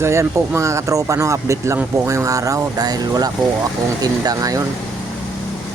So yan po mga katropa no, update lang po ngayong araw dahil wala po akong tinda ngayon.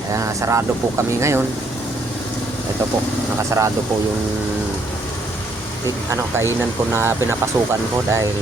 Kaya sarado po kami ngayon. Ito po, nakasarado po yung ano kainan po na pinapasukan ko dahil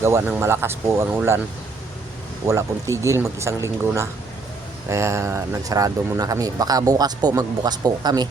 gawa ng malakas po ang ulan. Wala pong tigil mag isang linggo na. Kaya nagsarado muna kami. Baka bukas po magbukas po kami.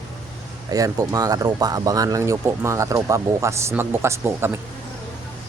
Ayan po mga katropa, abangan lang nyo po mga katropa bukas magbukas po kami.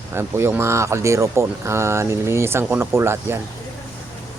Ayan po yung mga kaldero po. Uh, nilinisan ko na po lahat yan.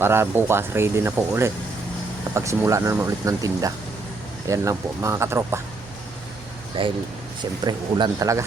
Para bukas ready na po ulit. Kapag simula na naman ulit ng tinda. Ayan lang po mga katropa. Dahil siyempre ulan talaga.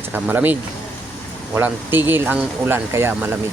Tsaka malamig. Walang tigil ang ulan kaya malamig.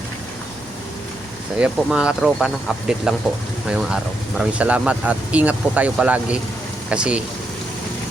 So ayan po mga katropa. No? Update lang po ngayong araw. Maraming salamat at ingat po tayo palagi. Kasi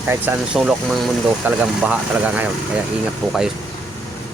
kahit saan sulok ng mundo talagang baha talaga ngayon. Kaya ingat po kayo.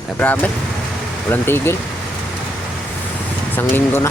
Ay, grabe. Walang tigil. Isang linggo na.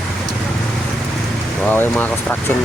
Wow, yung mga construction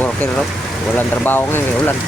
worker, no? Walang trabaho ngayon, eh, ulan.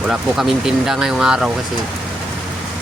Wala po kaming tinda ngayong araw kasi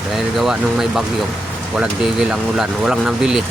dahil gawa nung may bagyo. Walang tigil ang ulan. Walang nabili.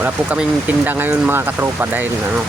Wala po kaming tinda ngayon mga katropa dahil ano,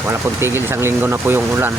wala pong tigil isang linggo na po yung ulan.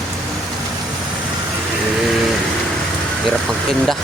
Eh, hirap magtinda.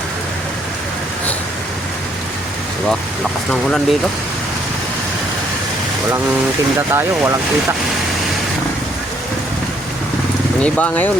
Diba? Lakas ng ulan dito. Walang tinda tayo, walang kita. Ang iba ngayon,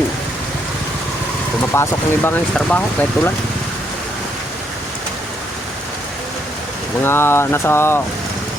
pumapasok ang iba ngayon sa trabaho kahit ulan. Mga nasa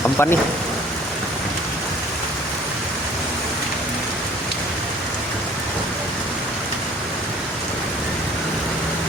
company.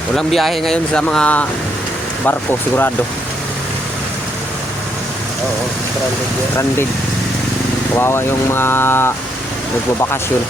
Walang biyahe ngayon sa mga barko sigurado. Oo, stranded yan. Stranded. Kawawa yung mga nagbabakasyon.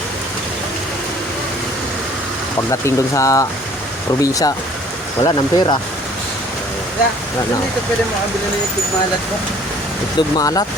Pagdating doon sa probinsya, wala nang pera. Yeah, Wala na. hindi ka pwede makabili na yung tigmalat mo. Itlog maalat.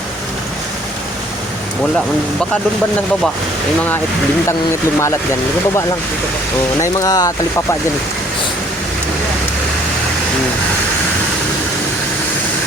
Wala. Baka doon ba nang baba? May mga it, bintang itlog maalat dyan. Nasa baba lang. Oh, na yung mga talipapa dyan. Hmm.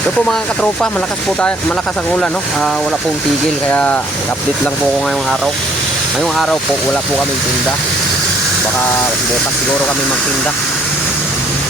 So po mga katropa, malakas po tayo, malakas ang ulan, no? Ah, wala pong tigil, kaya update lang po ako ngayong araw. Ngayong araw po, wala po kaming tinda. Baka bukas siguro kami magtinda.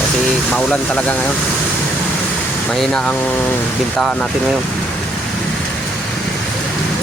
Kasi maulan talaga ngayon. Mahina ang bintahan natin ngayon.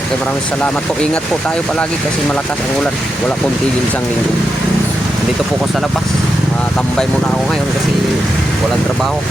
Okay, maraming salamat po. Ingat po tayo palagi kasi malakas ang ulan. Wala pong tigil isang linggo. Dito po ko sa labas. Ah, tambay muna ako ngayon kasi walang trabaho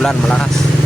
ulan malakas.